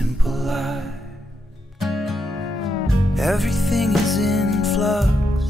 simple life. Everything is in flux.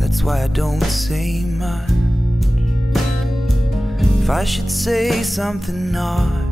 That's why I don't say much. If I should say something odd,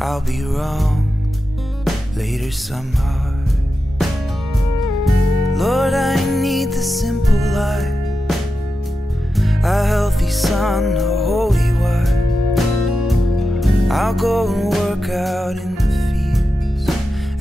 I'll be wrong later somehow. Lord, I need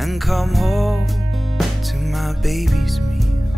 and come home to my baby's meal.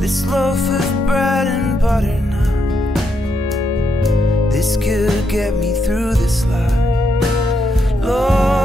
This loaf of bread and butter now, this could get me through this life. Lord,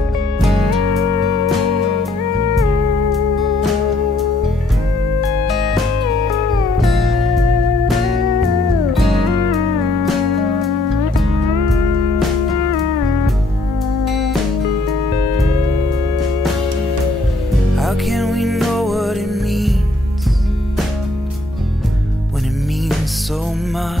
so much?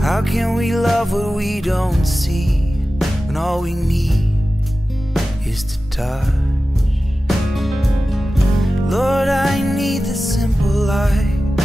How can we love what we don't see when all we need is to touch? Lord, I need the simple life,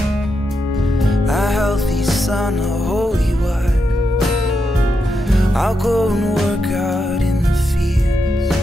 a healthy son, a holy wife. I'll go and work out in the fields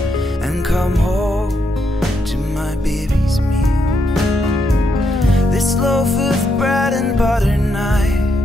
and come home to my baby's meal. This loaf of and butter knife,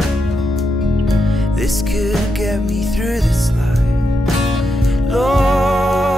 this could get me through this life. Lord,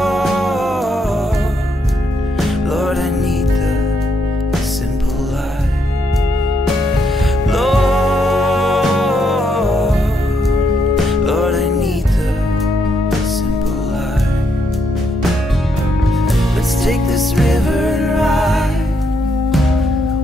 Lord, I need the simple life. Lord, Lord, I need the simple life. Let's take this river and ride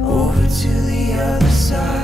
over to the other side.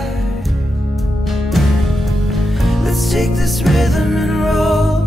Take this rhythm and roll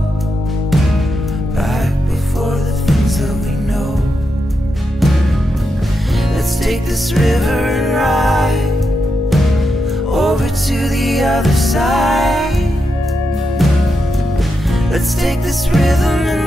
back before the things that we know. Let's take this river and ride over to the other side. Let's take this rhythm and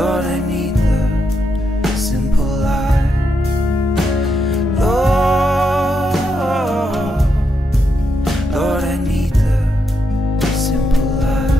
Lord, I need the simple life. Lord, Lord, I need the simple life.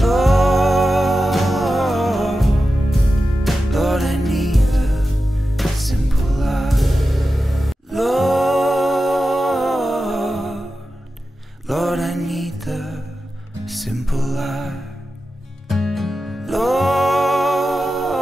Lord, Lord, I need the simple life. Lord, Lord, I need the simple life. Lord,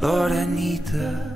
Lord, I need the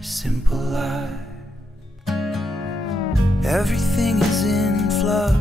simple life. Everything is in flux.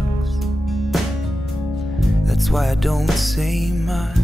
That's why I don't say much.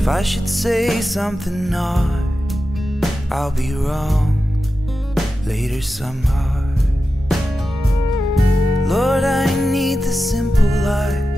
If I should say something odd, I'll be wrong later somehow. Lord, I need the simple life,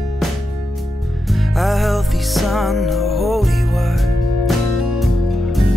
son, a holy wife.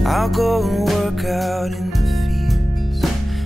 I'll go and work out in the fields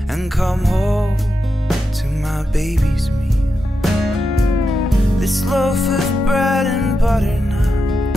and come home to my baby's meal. This loaf of bread and butter now,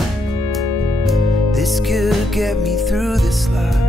this could get me through this life.